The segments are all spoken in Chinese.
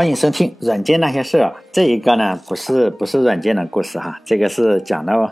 欢迎收听《软件那些事儿》。这一个呢，不是不是软件的故事哈，这个是讲到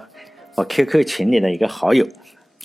我 QQ 群里的一个好友，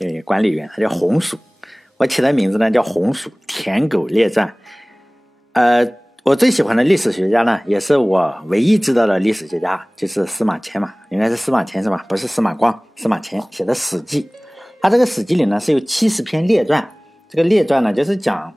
呃，管理员，他叫红薯。我起的名字呢叫红薯舔狗列传。呃，我最喜欢的历史学家呢，也是我唯一知道的历史学家，就是司马迁嘛，应该是司马迁是吧？不是司马光，司马迁写的《史记》。他这个《史记》里呢是有七十篇列传，这个列传呢就是讲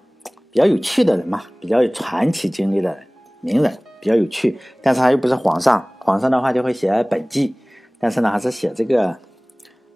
比较有趣的人嘛，比较有传奇经历的人。名人比较有趣，但是他又不是皇上，皇上的话就会写本纪，但是呢还是写这个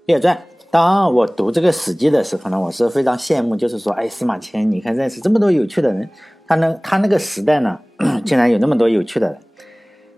列传。当我读这个史记的时候呢，我是非常羡慕，就是说，哎，司马迁，你看认识这么多有趣的人，他能他那个时代呢，竟然有那么多有趣的人，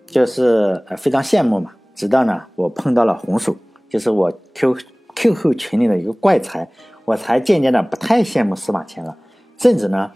就是非常羡慕嘛。直到呢，我碰到了红薯，就是我 Q QQ 群里的一个怪才，我才渐渐的不太羡慕司马迁了，甚至呢。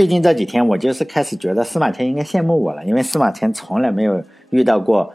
最近这几天，我就是开始觉得司马迁应该羡慕我了，因为司马迁从来没有遇到过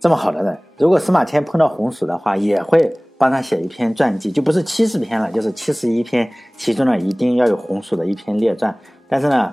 这么好的人。如果司马迁碰到红薯的话，也会帮他写一篇传记，就不是七十篇了，就是七十一篇，其中呢一定要有红薯的一篇列传。但是呢，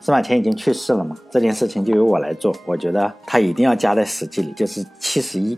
司马迁已经去世了嘛，这件事情就由我来做。我觉得他一定要加在史记里，就是七十一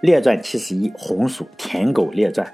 列传七十一红薯舔狗列传。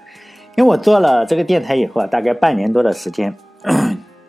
因为我做了这个电台以后啊，大概半年多的时间。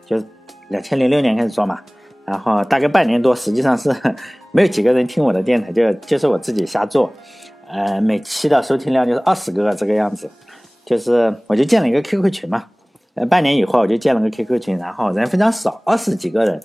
就是两千零六年开始做嘛，然后大概半年多，实际上是 没有几个人听我的电台，就就是我自己瞎做，呃，每期的收听量就是二十个这个样子，就是我就建了一个 QQ 群嘛，呃，半年以后我就建了个 QQ 群，然后人非常少，二十几个人，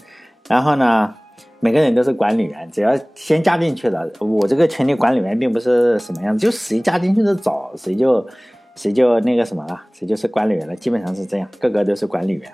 然后呢，每个人都是管理员，只要先加进去的，我这个群里管理员并不是什么样子，就谁加进去的早，谁就谁就那个什么了，谁就是管理员了，基本上是这样，个个都是管理员。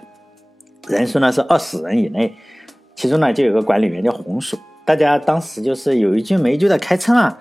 人数呢是二十人以内，其中呢就有个管理员叫红薯，大家当时就是有一句没一句的开车啊，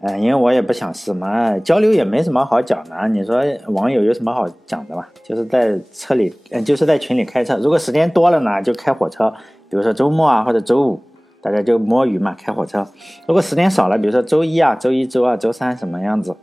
呃，因为我也不想什么交流，也没什么好讲的。你说网友有什么好讲的嘛？就是在车里，嗯，就是在群里开车。如果时间多了呢，就开火车，比如说周末啊或者周五，大家就摸鱼嘛，开火车。如果时间少了，比如说周一啊、周一、周二、周三什么样子，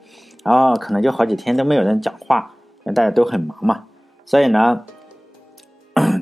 然后可能就好几天都没有人讲话，因为大家都很忙嘛，所以呢。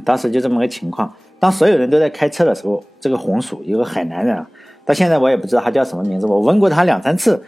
当时就这么个情况，当所有人都在开车的时候，这个红薯有个海南人啊，到现在我也不知道他叫什么名字，我问过他两三次，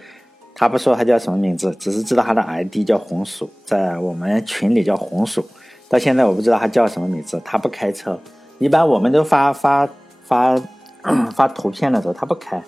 他不说他叫什么名字，只是知道他的 ID 叫红薯，在我们群里叫红薯，到现在我不知道他叫什么名字，他不开车，一般我们都发发发 发图片的时候他不开，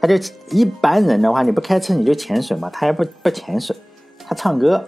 他就一般人的话你不开车你就潜水嘛，他也不不潜水，他唱歌。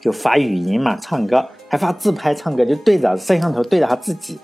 就发语音嘛，唱歌还发自拍唱歌，就对着摄像头对着他自己，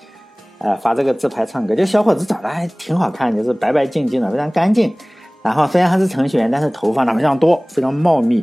呃，发这个自拍唱歌。就小伙子长得还挺好看，就是白白净净的，非常干净。然后虽然他是程序员，但是头发呢非常多，非常茂密，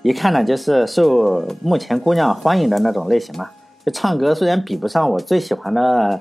一看呢就是受目前姑娘欢迎的那种类型嘛。就唱歌虽然比不上我最喜欢的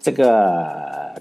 这个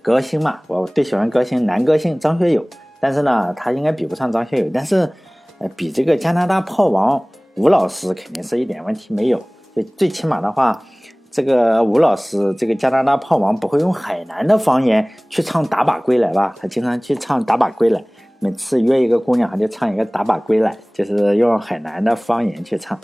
歌星嘛，我最喜欢歌星男歌星张学友，但是呢他应该比不上张学友，但是呃比这个加拿大炮王。吴老师肯定是一点问题没有，就最起码的话，这个吴老师这个加拿大炮王不会用海南的方言去唱《打靶归来》吧？他经常去唱《打靶归来》，每次约一个姑娘，他就唱一个《打靶归来》，就是用海南的方言去唱。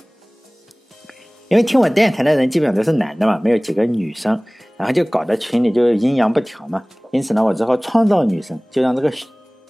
因为听我电台的人基本上都是男的嘛，没有几个女生，然后就搞得群里就阴阳不调嘛。因此呢，我只好创造女生，就让这个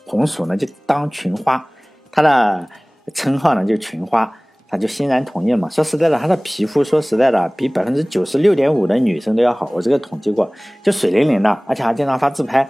红薯呢就当群花，他的称号呢就群花。他就欣然同意了嘛。说实在的，他的皮肤说实在的，比百分之九十六点五的女生都要好。我这个统计过，就水灵灵的，而且还经常发自拍。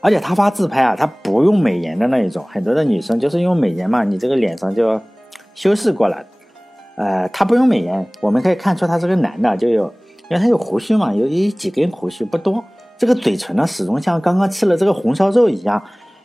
而且他发自拍啊，他不用美颜的那一种。很多的女生就是用美颜嘛，你这个脸上就修饰过了。呃，他不用美颜，我们可以看出他是个男的，就有，因为他有胡须嘛，有一几根胡须不多。这个嘴唇呢，始终像刚刚吃了这个红烧肉一样。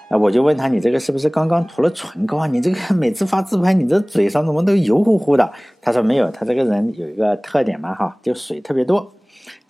啊，我就问他，你这个是不是刚刚涂了唇膏啊？你这个每次发自拍，你这嘴上怎么都油乎乎的？他说没有，他这个人有一个特点嘛，哈，就水特别多，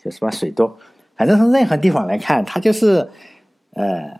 就是吧，水多。反正从任何地方来看，他就是，呃，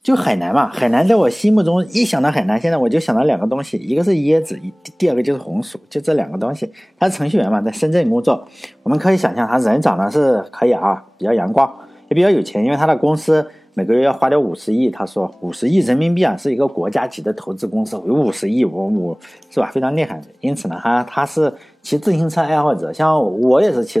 就海南嘛。海南在我心目中一想到海南，现在我就想到两个东西，一个是椰子，第二个就是红薯，就这两个东西。他是程序员嘛，在深圳工作。我们可以想象，他人长得是可以啊，比较阳光，也比较有钱，因为他的公司。每个月要花掉五十亿。他说五十亿人民币啊，是一个国家级的投资公司，有五十亿，我我是吧？非常厉害。因此呢，他他是骑自行车爱好者，像我也是骑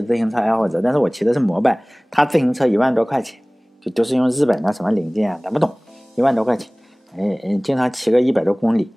自行车爱好者，但是我骑的是摩拜，他自行车一万多块钱，就都是用日本的什么零件啊，咱不懂，一万多块钱，哎，经常骑个一百多公里。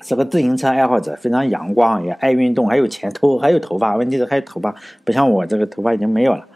是个自行车爱好者，非常阳光，也爱运动，还有钱，头还有头发。问题是还有头发，不像我这个头发已经没有了。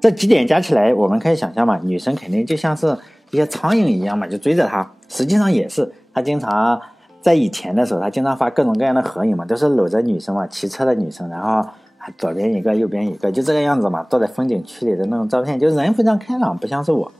这几点加起来，我们可以想象嘛，女生肯定就像是一些苍蝇一样嘛，就追着他。实际上也是，他经常在以前的时候，他经常发各种各样的合影嘛，都是搂着女生嘛，骑车的女生，然后左边一个，右边一个，就这个样子嘛，坐在风景区里的那种照片，就人非常开朗，不像是我，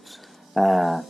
呃，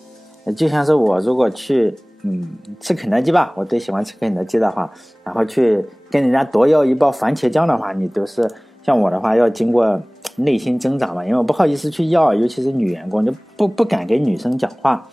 就像是我如果去。嗯，吃肯德基吧，我最喜欢吃肯德基的话，然后去跟人家多要一包番茄酱的话，你都是像我的话要经过内心挣扎嘛，因为我不好意思去要，尤其是女员工就不不敢给女生讲话。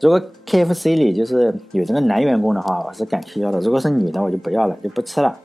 如果 KFC 里就是有这个男员工的话，我是敢去要的；如果是女的，我就不要了，就不吃了。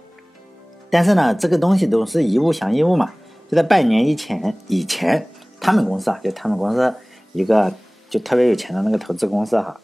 但是呢，这个东西都是一物降一物嘛。就在半年以前，以前他们公司啊，就他们公司一个就特别有钱的那个投资公司哈。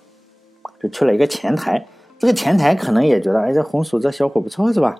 就去了一个前台，这个前台可能也觉得，哎，这红薯这小伙不错是吧？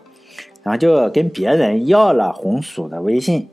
然后就跟别人要了红薯的微信，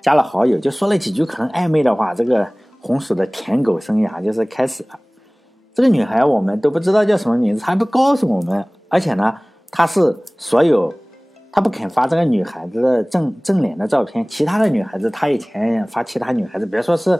加了好友，就说了几句可能暧昧的话，这个红薯的舔狗生涯就是开始了。这个女孩我们都不知道叫什么名字，她还不告诉我们，而且呢，她是所有，她不肯发这个女孩子的正正脸的照片，其他的女孩子她以前发其他女孩子，别说是。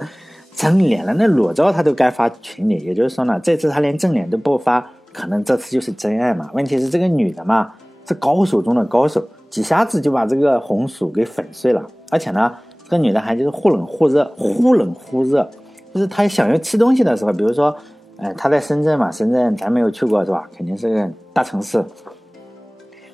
正脸了，那裸照他都该发群里，也就是说呢，这次他连正脸都不发，可能这次就是真爱嘛。问题是这个女的嘛，是高手中的高手，几下子就把这个红薯给粉碎了。而且呢，这个女的还就是忽冷忽热，忽冷忽热，就是她想要吃东西的时候，比如说，哎，她在深圳嘛，深圳咱没有去过是吧？肯定是个大城市。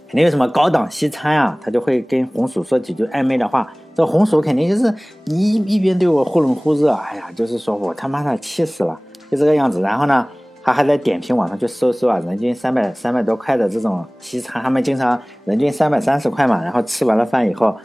肯定有什么高档西餐啊，她就会跟红薯说几句暧昧的话。这红薯肯定就是一一边对我忽冷忽热，哎呀，就是说我他妈的气死了，就这个样子。然后呢，他还在点评网上去搜搜啊，人均三百三百多块的这种西餐，他们经常人均三百三十块嘛。然后吃完了饭以后，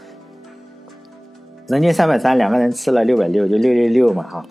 人均三百三，两个人吃了六百六，就六六六嘛哈。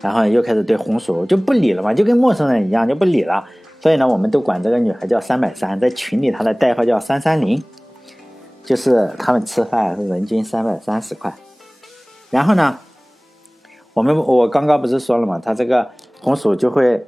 然后又开始对红薯就不理了嘛，就跟陌生人一样就不理了。所以呢，我们都管这个女孩叫三百三，在群里她的代号叫三三零，就是他们吃饭是人均三百三十块。然后呢，我们我刚刚不是说了嘛，他这个红薯就会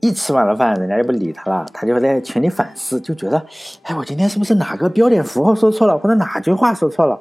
一吃完了饭，人家就不理他了，他就会在群里反思，就觉得，哎，我今天是不是哪个标点符号说错了，或者哪句话说错了，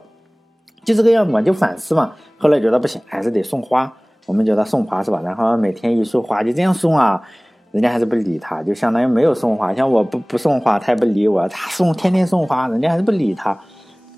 就这个样子嘛，就反思嘛。后来觉得不行，还是得送花，我们觉得送花是吧？然后每天一束花就这样送啊。人家还是不理他，就相当于没有送花。像我不不送花，他也不理我。他送天天送花，人家还是不理他，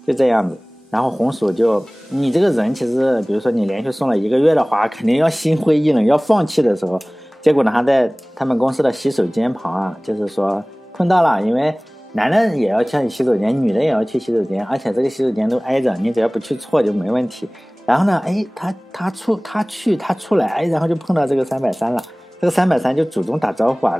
就这样子。然后红薯就你这个人，其实比如说你连续送了一个月的花，肯定要心灰意冷，要放弃的时候，结果呢，他在他们公司的洗手间旁啊，就是说碰到了，因为男的也要去洗手间，女的也要去洗手间，而且这个洗手间都挨着，你只要不去错就没问题。然后呢，哎，他他出他去他出来，哎，然后就碰到这个三百三了。这个三百三就主动打招呼啊，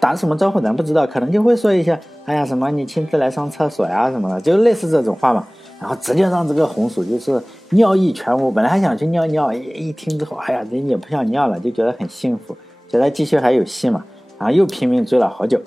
打什么招呼咱不知道，可能就会说一下，哎呀什么你亲自来上厕所呀什么的，就类似这种话嘛。然后直接让这个红薯就是尿意全无，本来还想去尿尿，一听之后，哎呀人也不想尿了，就觉得很幸福，觉得继续还有戏嘛。然后又拼命追了好久，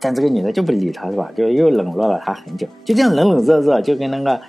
但这个女的就不理他，是吧？就又冷落了他很久，就这样冷冷热热，就跟那个，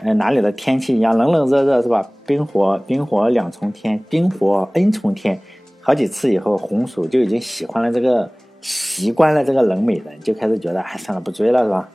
呃哪里的天气一样，冷冷热热是吧？冰火冰火两重天，冰火 n 重天。好几次以后，红薯就已经喜欢了这个，习惯了这个冷美人，就开始觉得，哎，算了，不追了，是吧？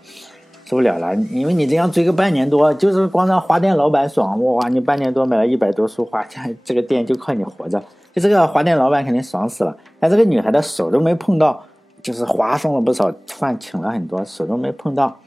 受不了了，因为你这样追个半年多，就是光让花店老板爽，哇，你半年多买了一百多束花，这这个店就靠你活着，就这个花店老板肯定爽死了。但这个女孩的手都没碰到，就是花送了不少，饭请了很多，手都没碰到。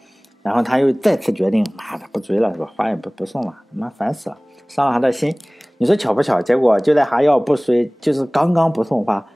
然后他又再次决定，妈的，不追了，是吧？花也不不送了，妈烦死了，伤了他的心。你说巧不巧？结果就在还要不追，就是刚刚不送花，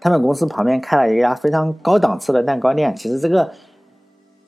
他们公司旁边开了一家非常高档次的蛋糕店。其实这个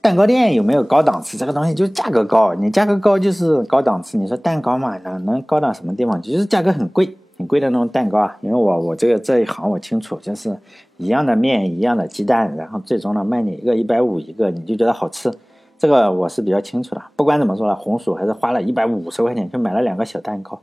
蛋糕店有没有高档次？这个东西就是价格高，你价格高就是高档次。你说蛋糕嘛，能能高档什么地方？就是价格很贵，很贵的那种蛋糕啊。因为我我这个这一行我清楚，就是一样的面，一样的鸡蛋，然后最终呢卖你一个一百五一个，你就觉得好吃。这个我是比较清楚的。不管怎么说了，红薯还是花了一百五十块钱去买了两个小蛋糕。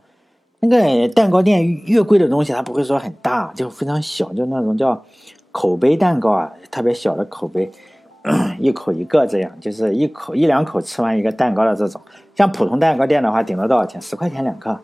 那个蛋糕店越贵的东西，它不会说很大，就非常小，就那种叫口碑蛋糕啊，特别小的口碑，一口一个这样，就是一口一两口吃完一个蛋糕的这种。像普通蛋糕店的话，顶多多少钱？十块钱两个，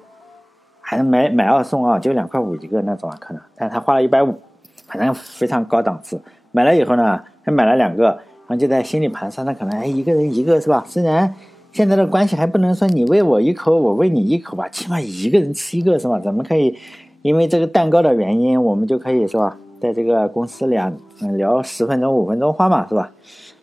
还是买买二送二，就两块五一个那种啊，可能。但他花了一百五，反正非常高档次。买了以后呢，还买了两个，然后就在心里盘算，那可能哎，一个人一个是吧？虽然。现在的关系还不能说你喂我一口，我喂你一口吧，起码一个人吃一个是吧？咱们可以因为这个蛋糕的原因，我们就可以是吧，在这个公司里啊，嗯，聊十分钟、五分钟话嘛，是吧？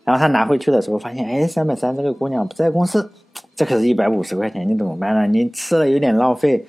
然后他拿回去的时候发现，哎，三百三这个姑娘不在公司，这可是一百五十块钱，你怎么办呢？你吃了有点浪费，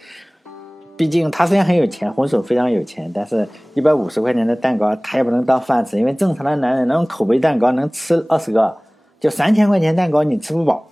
毕竟他虽然很有钱，红薯非常有钱，但是一百五十块钱的蛋糕他也不能当饭吃，因为正常的男人那种口碑蛋糕能吃二十个，就三千块钱蛋糕你吃不饱。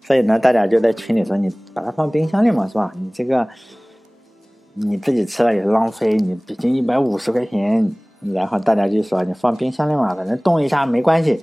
所以呢，大家就在群里说，你把它放冰箱里嘛，是吧？你这个你自己吃了也是浪费，你毕竟一百五十块钱。然后大家就说，你放冰箱里嘛，反正冻一下没关系。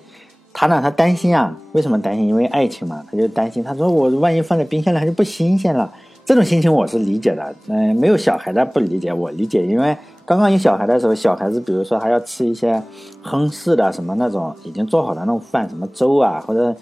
他呢，他担心啊，为什么担心？因为爱情嘛，他就担心。他说我万一放在冰箱里，它就不新鲜了。这种心情我是理解的。嗯，没有小孩的不理解，我理解。因为刚刚有小孩的时候，小孩子比如说还要吃一些亨氏的什么那种已经做好的那种饭，什么粥啊，或者。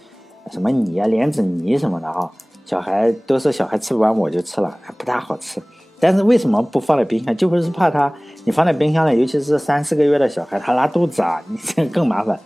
什么泥啊，莲子泥什么的哈，小孩都是小孩吃不完我就吃了，还不大好吃。但是为什么不放在冰箱？就不是怕他，你放在冰箱里，尤其是三四个月的小孩，他拉肚子啊，你这更麻烦。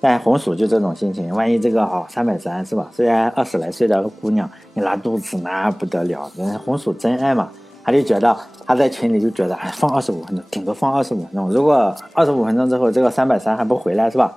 但红薯就这种心情，万一这个哈三百三是吧？虽然二十来岁的姑娘，你拉肚子那不得了。人红薯真爱嘛，他就觉得他在群里就觉得，哎，放二十五分钟，顶多放二十五分钟。如果二十五分钟之后这个三百三还不回来是吧？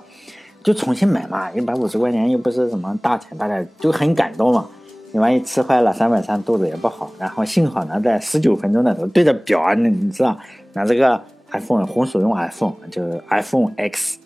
就重新买嘛，一百五十块钱又不是什么大钱，大家就很感动嘛。你万一吃坏了，三百三肚子也不好。然后幸好呢，在十九分钟的时候对着表啊，那你知道，拿这个 iPhone 红薯用 iPhone 就是 iPhone X，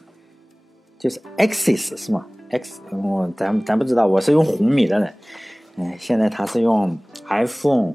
就是 Xs 是吗？X，我咱咱不知道，我是用红米的人。嗯，现在他是用 iPhone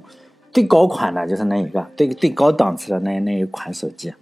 最高款的，就是那一个最最高档次的那那一款手机。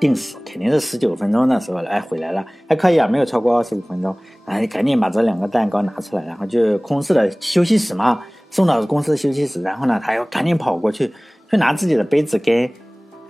定时肯定是十九分钟的时候来回来了，还可以啊，没有超过二十五分钟。哎，赶紧把这两个蛋糕拿出来，然后就公司的休息室嘛，送到公司休息室。然后呢，他又赶紧跑过去，去拿自己的杯子跟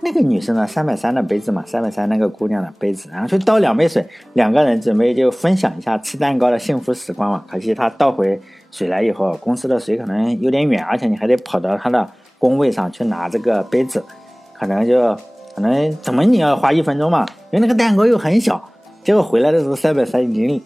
那个女生的三百三的杯子嘛，三百三那个姑娘的杯子，然后去倒两杯水，两个人准备就分享一下吃蛋糕的幸福时光嘛。可惜他倒回水来以后，公司的水可能有点远，而且你还得跑到他的工位上去拿这个杯子，可能就。可能怎么你要花一分钟嘛？因为那个蛋糕又很小，结果回来的时候三百三已经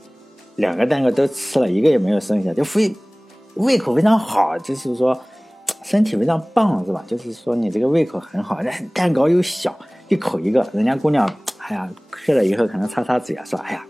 两个蛋糕都吃了一个也没有剩下，就非胃口非常好，就是说身体非常棒是吧？就是说你这个胃口很好，但蛋糕又小，一口一个，人家姑娘哎呀吃了以后可能擦擦嘴啊，说哎呀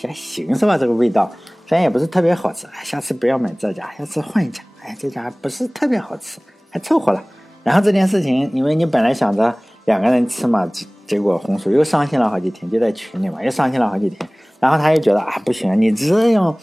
还行是吧？这个味道虽然也不是特别好吃，下次不要买这家，下次换一家。哎，这家不是特别好吃，还凑合了。然后这件事情，因为你本来想着。两个人吃嘛，结果红薯又伤心了好几天，就在群里嘛，又伤心了好几天。然后他又觉得啊，不行，你这样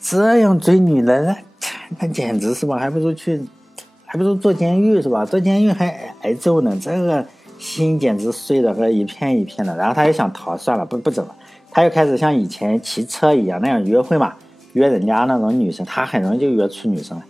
这样追女人，那那简直是吧？还不如去，还不如坐监狱是吧？坐监狱还挨揍呢，这个心简直碎的和一片一片的。然后他又想逃，算了，不不走了。他又开始像以前骑车一样那样约会嘛，约人家那种女生，他很容易就约出女生来。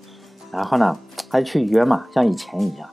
然后呢，他去约嘛，像以前一样。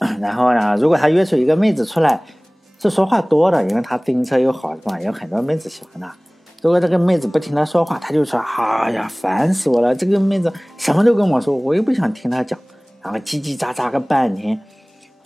然后呢，如果他约出一个妹子出来，是说话多的，因为他自行车又好，是吧？有很多妹子喜欢他。如果这个妹子不听他说话，他就说：“哎呀，烦死我了！这个妹子什么都跟我说，我又不想听他讲。”然后叽叽喳喳个半天，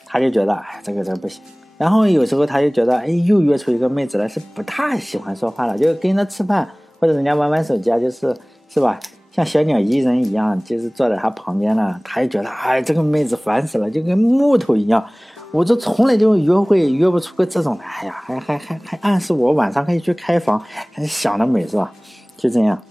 他就觉得：“哎，这个这不行。”然后有时候他就觉得：“哎，又约出一个妹子来，是不太喜欢说话了，就跟他吃饭或者人家玩玩手机啊，就是是吧？”像小鸟依人一样，就是坐在他旁边呢。他也觉得，哎，这个妹子烦死了，就跟木头一样。我这从来就约会约不出个这种来呀，还还还还暗示我晚上可以去开房，想得美是吧？就这样，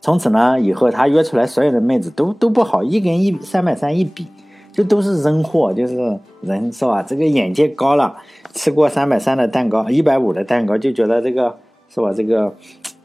从此呢，以后他约出来所有的妹子都都不好，一跟一三百三一比，就都是扔货，就是人是吧？这个眼界高了，吃过三百三的蛋糕，一百五的蛋糕，就觉得这个是吧？这个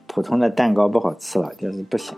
普通的蛋糕不好吃了，就是不行。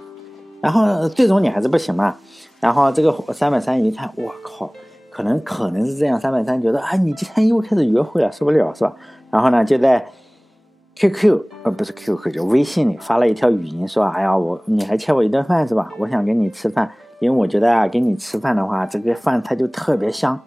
然后最终你还是不行嘛，然后这个三百三一看，我靠，可能可能是这样，三百三觉得啊，你今天又开始约会了，受不了是吧？然后呢，就在 QQ 呃不是 QQ 就微信里发了一条语音说，哎呀我你还欠我一顿饭是吧？我想跟你吃饭，因为我觉得啊跟你吃饭的话，这个饭它就特别香，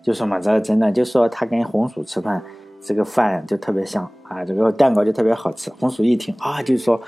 就说嘛，这真的就说他跟红薯吃饭，这个饭就特别香啊，这个蛋糕就特别好吃。红薯一听啊，就说，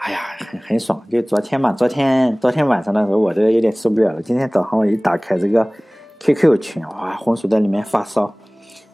哎呀，很 很爽。就昨天嘛，昨天昨天晚上的时候，我这个有点受不了了。今天早上我一打开这个 QQ 群，哇，红薯在里面发烧，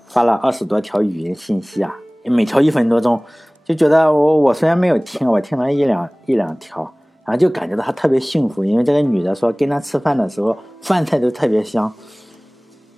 发了二十多条语音信息啊，每条一分多钟，就觉得我我虽然没有听，我听了一两一两条，然后就感觉到他特别幸福，因为这个女的说跟他吃饭的时候，饭菜都特别香。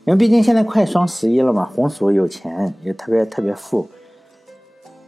因为毕竟现在快双十一了嘛，红薯有钱也特别特别富，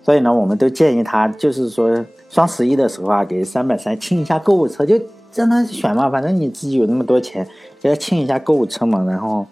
所以呢，我们都建议他，就是说双十一的时候啊，给三百三清一下购物车，就让他选嘛，反正你自己有那么多钱，给他清一下购物车嘛，然后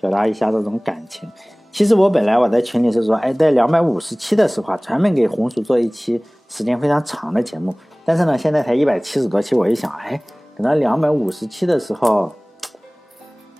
表达一下这种感情。其实我本来我在群里是说，哎，在两百五十期的时候啊，专门给红薯做一期时间非常长的节目，但是呢，现在才一百七十多期，我一想，哎，等到两百五十期的时候。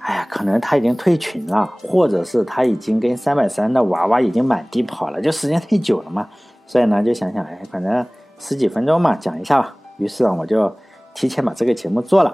哎呀，可能他已经退群了，或者是他已经跟三百三的娃娃已经满地跑了，就时间太久了嘛。所以呢，就想想，哎，反正十几分钟嘛，讲一下吧。于是啊，我就提前把这个节目做了。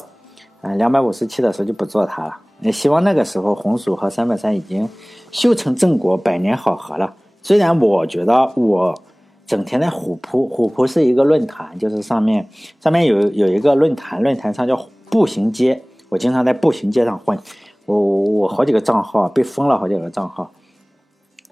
嗯，两百五十七的时候就不做它了。也希望那个时候红薯和三百三已经修成正果，百年好合了。虽然我觉得我整天在虎扑，虎扑是一个论坛，就是上面上面有有一个论坛，论坛上叫步行街。我经常在步行街上混，我我我好几个账号被封了好几个账号，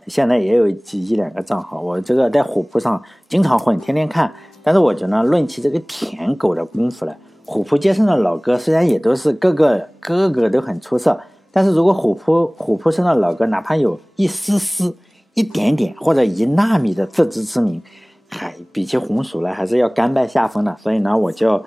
现在也有几一两个账号。我这个在虎扑上经常混，天天看。但是我觉得论起这个舔狗的功夫来，虎扑街上的老哥虽然也都是个个个个都很出色，但是如果虎扑虎扑上的老哥哪怕有一丝丝、一点点或者一纳米的自知之明，还比起红薯来还是要甘拜下风的。所以呢，我就。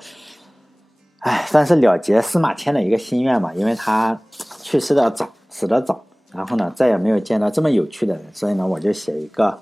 哎，算是了结司马迁的一个心愿吧，因为他去世的早，死的早，然后呢，再也没有见到这么有趣的人，所以呢，我就写一个《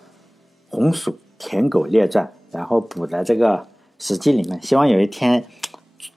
红薯舔狗列传》，然后补在这个《史记》里面，希望有一天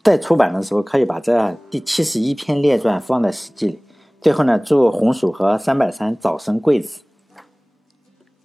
再出版的时候，可以把这第七十一篇列传放在《史记》里。最后呢，祝红薯和三百三早生贵子。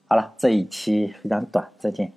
好了，这一期非常短，再见。